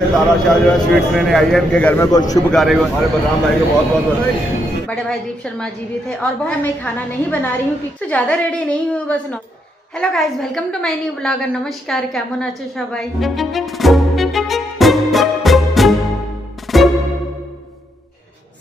तारा शाह जो है स्वीट्स लेने आई है, इनके घर में शुभ कार्य हमारे भाई बहुत बहुत बड़े भाई दीप शर्मा जी भी थे और बहुत मैं खाना नहीं बना रही हूँ तो ज़्यादा रेडी नहीं हुई बस no. Hello guys welcome to my new blogger नमस्कार, कैमन अच्छे भाई।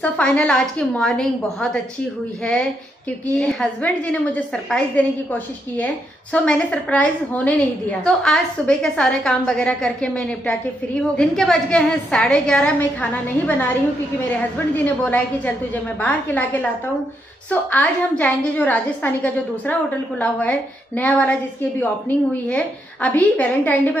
सो फाइनल आज की मॉर्निंग बहुत अच्छी हुई है। क्योंकि हस्बैंड जी ने मुझे सरप्राइज़ देने की कोशिश की है सो मैंने सरप्राइज़ होने नहीं दिया। तो आज सुबह के सारे काम वगैरह करके मैं निपटा के फ्री हो दिन के बज गए हैं साढ़े ग्यारह, मैं खाना नहीं बना रही हूँ क्योंकि मेरे हस्बैंड जी ने बोला है कि चल तुझे मैं बाहर खिला के लाता हूँ। सो आज हम जाएँगे जो राजस्थानी का जो दूसरा होटल खुला हुआ है, नया वाला जिसकी अभी ओपनिंग हुई है, अभी वैलेंटाइन डे पे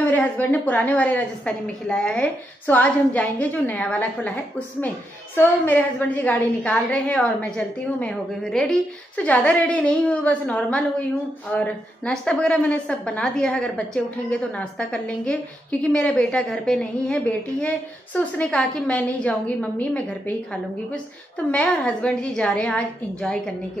मेरे हस्बैंड ने पुराने वाले राजस्थानी में खिलाया है। सो आज हम जाएँगे जो नया वाला खुला है उसमें। सो मेरे हस्बैंड जी गाड़ी निकाल रहे हैं और मैं चलती हूँ, मैं हो गई हूँ रेडी सो ज़्यादा रेडी नहीं हुई, बस नॉर्मल हुई हूँ। और नाश्ता वगैरह मैंने सब बना दिया है। अगर बच्चे उठेंगे तो नाश्ता कर लेंगे, क्योंकि मेरा बेटा घर पे नहीं है, बेटी है। सो उसने कहा कि मैं नहीं जाऊँगी, मम्मी, मैं घर पे ही खा लूँगी कुछ। तो मैं और हस्बैंड जी जा रहे हैं आज इंजॉय करने के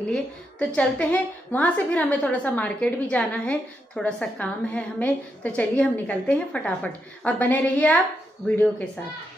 लिए। तो चलते हैं। वहाँ से फिर हमें थोड़ा सा मार्केट भी जाना है। थोड़ा सा काम है हमें। तो चलिए हम निकलते हैं फटाफट। और बने रहिए आप वीडियो के साथ।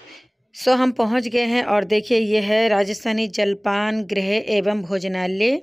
सो हम पहुँच गए हैं और देखिए ये है राजस्थानी जलपान गृह एवं भोजनालय।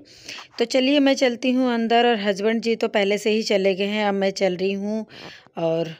तो चलिए मैं चलती हूँ अंदर और हस्बैंड जी तो पहले से ही चले गए हैं, अब मैं चल रही हूँ और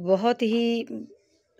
बहुत ही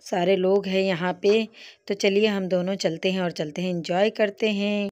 सारे लोग हैं यहाँ पे। तो चलिए हम दोनों चलते हैं और चलते हैं इंजॉय करते हैं।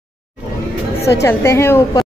सो चलते हैं ऊपर।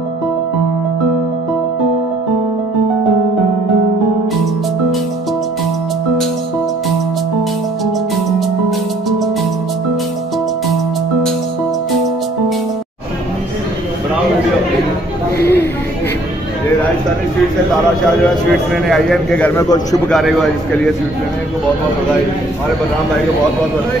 राजस्थानी स्वीट्स है ताराशाह जो है स्वीट्स लेने आई है। इनके घर में कोई शुभ कार्य हुआ इसके लिए स्वीट्स लेने इनको बहुत बहुत बधाई। हमारे बलराम भाई को बहुत बहुत बधाई।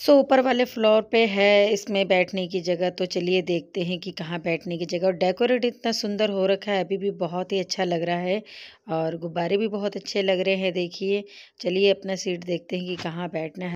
सो, ऊपर वाले फ्लोर पे है, इसमें बैठने की जगह। तो चलिए देखते हैं कि कहाँ बैठने की जगह। और डेकोरेट इतना सुंदर हो रखा है, अभी भी बहुत ही अच्छा लग रहा है। और गुब्बारे भी बहुत अच्छे लग रहे हैं, देखिए। चलिए अपना सीट देखते हैं कि कहाँ बैठना है।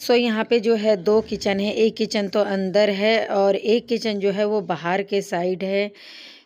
सो so, यहाँ पे जो है दो किचन है। एक किचन तो अंदर है और एक किचन जो है वो बाहर के साइड है।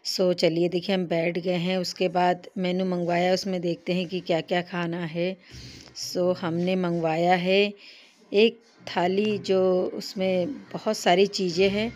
सो so, चलिए देखिए हम बैठ गए हैं। उसके बाद मेनू मंगवाया उसमें देखते हैं कि क्या क्या खाना है। सो so, हमने मंगवाया है एक थाली जो उसमें बहुत सारी चीज़ें हैं।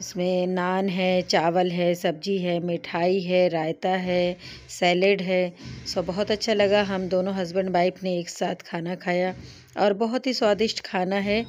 इसमें नान है चावल है सब्ज़ी है मिठाई है रायता है सैलेड है। सो बहुत अच्छा लगा। हम दोनों हस्बैंड वाइफ ने एक साथ खाना खाया। और बहुत ही स्वादिष्ट खाना है।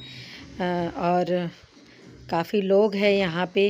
और काफ़ी लोग हैं यहाँ पे,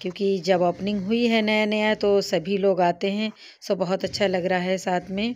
क्योंकि जब ओपनिंग हुई है नया नया तो सभी लोग आते हैं, सो बहुत अच्छा लग रहा है साथ में।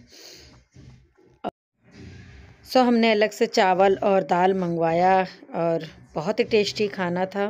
सो हमने अलग से चावल और दाल मंगवाया और बहुत ही टेस्टी खाना था।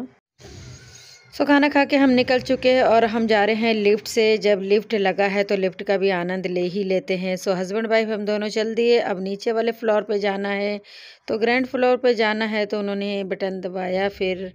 सो खाना खा के हम निकल चुके हैं और हम जा रहे हैं लिफ्ट से। जब लिफ्ट लगा है तो लिफ्ट का भी आनंद ले ही लेते हैं। सो हस्बैंड वाइफ हम दोनों चल दिए। अब नीचे वाले फ्लोर पे जाना है। तो ग्रैंड फ्लोर पे जाना है तो उन्होंने बटन दबाया। फिर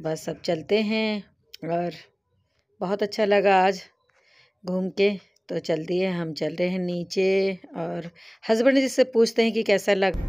बस अब चलते हैं और बहुत अच्छा लगा आज घूम के। तो चल दिए हम चल रहे हैं नीचे और हस्बैंड जिससे पूछते हैं कि कैसा लग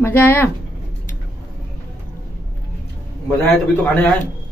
मज़ा आया? मज़ा आया तभी तो खाने आए।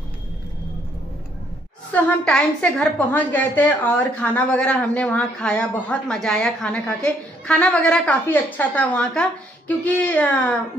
तो हम टाइम से घर पहुँच गए थे और खाना वगैरह हमने वहाँ खाया, बहुत मज़ा आया खाना खा के खाना वगैरह काफ़ी अच्छा था वहाँ का, क्योंकि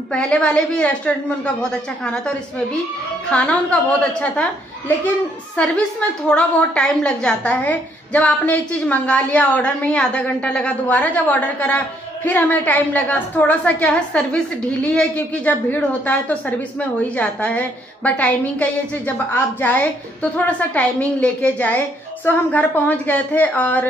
पहले वाले भी रेस्टोरेंट में उनका बहुत अच्छा खाना था और इसमें भी खाना उनका बहुत अच्छा था। लेकिन सर्विस में थोड़ा बहुत टाइम लग जाता है। जब आपने एक चीज़ मंगा लिया ऑर्डर में ही आधा घंटा लगा, दोबारा जब ऑर्डर करा फिर हमें टाइम लगा। थोड़ा सा क्या है सर्विस ढीली है, क्योंकि जब भीड़ होता है तो सर्विस में हो ही जाता है। बट टाइमिंग का ये चीज़, जब आप जाए तो थोड़ा सा टाइमिंग लेके जाए। सो हम घर पहुँच गए थे और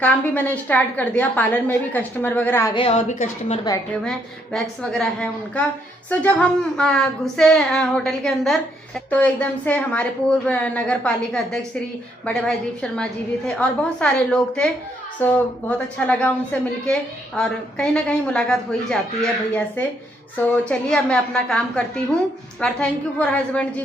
काम भी मैंने स्टार्ट कर दिया। पार्लर में भी कस्टमर वगैरह आ गए, और भी कस्टमर बैठे हुए हैं। वैक्स वगैरह है उनका। सो जब हम घुसे होटल के अंदर तो एकदम से हमारे पूर्व नगर पालिका अध्यक्ष श्री बड़े भाई दीप शर्मा जी भी थे, और बहुत सारे लोग थे। सो बहुत अच्छा लगा उनसे मिलके, और कहीं ना कहीं मुलाकात हो ही जाती है भैया से। सो चलिए अब मैं अपना काम करती हूँ और thank you for husband ji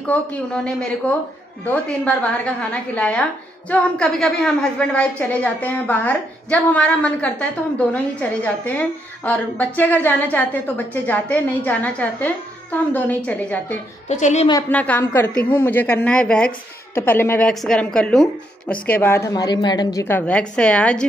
को कि उन्होंने मेरे को दो तीन बार बाहर का खाना खिलाया, जो हम कभी कभी हम हस्बैंड वाइफ चले जाते हैं बाहर। जब हमारा मन करता है तो हम दोनों ही चले जाते हैं और बच्चे अगर जाना चाहते हैं तो बच्चे जाते हैं, नहीं जाना चाहते हैं तो हम दोनों ही चले जाते हैं। तो चलिए मैं अपना काम करती हूँ, मुझे करना है वैक्स। तो पहले मैं वैक्स गर्म कर लूँ, उसके बाद हमारी मैडम जी का वैक्स है आज।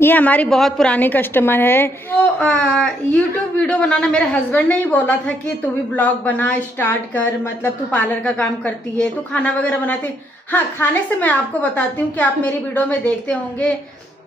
ये हमारी बहुत पुरानी कस्टमर है। तो यूट्यूब वीडियो बनाना मेरे हस्बैंड ने ही बोला था कि तू भी ब्लॉग बना स्टार्ट कर मतलब तू पार्लर का काम करती है, तू खाना वगैरह बनाती हाँ। खाने से मैं आपको बताती हूँ कि आप मेरी वीडियो में देखते होंगे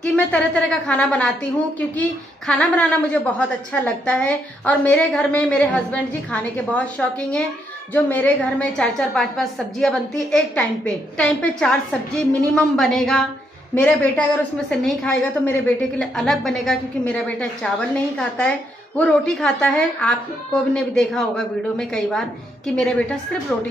कि मैं तरह तरह का खाना बनाती हूँ, क्योंकि खाना बनाना मुझे बहुत अच्छा लगता है। और मेरे घर में मेरे हस्बैंड जी खाने के बहुत शौकीन हैं, जो मेरे घर में चार चार पाँच पाँच सब्ज़ियाँ बनती है एक टाइम पे। टाइम पे चार सब्ज़ी मिनिमम बनेगा। मेरा बेटा अगर उसमें से नहीं खाएगा तो मेरे बेटे के लिए अलग बनेगा, क्योंकि मेरा बेटा चावल नहीं खाता है। वो रोटी खाता है। आपको ने भी देखा होगा वीडियो में कई बार कि मेरा बेटा सिर्फ़ रोटी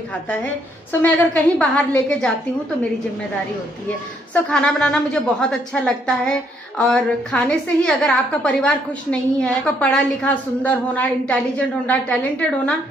खाता है। सो मैं अगर कहीं बाहर लेके जाती हूँ तो मेरी ज़िम्मेदारी होती है। सो खाना बनाना मुझे बहुत अच्छा लगता है। और खाने से ही अगर आपका परिवार खुश नहीं है, आपका पढ़ा लिखा सुंदर होना इंटेलिजेंट होना टैलेंटेड होना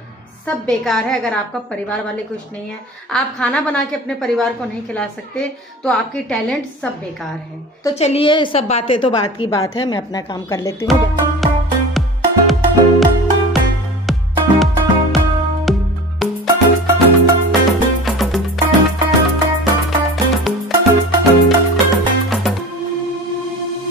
सब बेकार है, अगर आपका परिवार वाले कुछ नहीं है। आप खाना बना के अपने परिवार को नहीं खिला सकते तो आपकी टैलेंट सब बेकार है। तो चलिए सब बातें तो बात की बात है, मैं अपना काम कर लेती हूँ।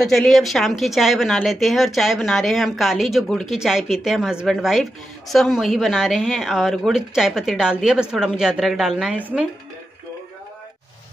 तो चलिए अब शाम की चाय बना लेते हैं और चाय बना रहे हैं हम काली, जो गुड़ की चाय पीते हैं हम हस्बैंड वाइफ सो हम वही बना रहे हैं और गुड़, चाय पत्ती डाल दिया, बस थोड़ा मुझे अदरक डालना है इसमें।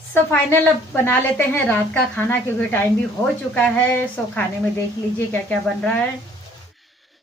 सो फाइनल अब बना लेते हैं रात का खाना क्योंकि टाइम भी हो चुका है सो खाने में देख लीजिए क्या क्या बन रहा है।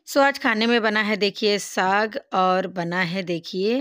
सो आज खाने में बना है देखिए साग और बना है देखिए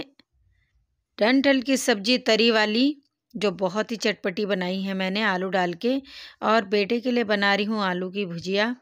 डंठल की सब्ज़ी तरी वाली। जो बहुत ही चटपटी बनाई है मैंने आलू डाल के और बेटे के लिए बना रही हूँ आलू की भुजिया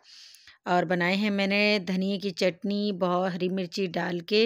और बनाए हैं मैंने धनिए की चटनी बहुत हरी मिर्ची डाल के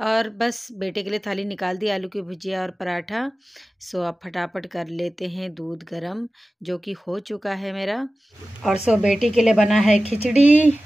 और बस बेटे के लिए थाली निकाल दी आलू की भुजिया और पराठा। सो अब फटाफट कर लेते हैं दूध गरम, जो कि हो चुका है मेरा। और सो बेटी के लिए बना है खिचड़ी।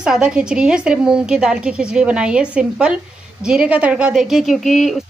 सादा खिचड़ी है सिर्फ़ मूंग की दाल की खिचड़ी बनाई है। सिंपल जीरे का तड़का देखिए क्योंकि उस,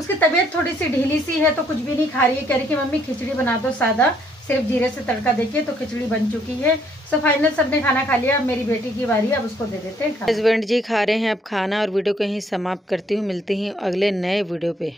उसकी तबीयत थोड़ी सी ढीली सी है तो कुछ भी नहीं खा रही है। कह रही कि मम्मी खिचड़ी बना दो सादा सिर्फ़ जीरे से तड़का देखिए तो खिचड़ी बन चुकी है। सो फाइनल सबने खाना खा लिया अब मेरी बेटी की बारी अब उसको दे देते हैं हस्बैंड जी खा रहे हैं अब खाना और वीडियो को यहीं समाप्त करती हूँ। मिलती हूँ अगले नए वीडियो पे।